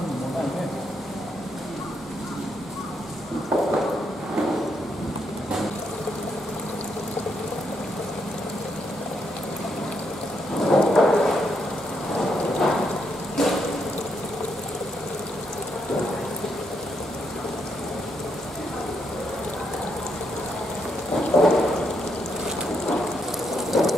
なにもないね。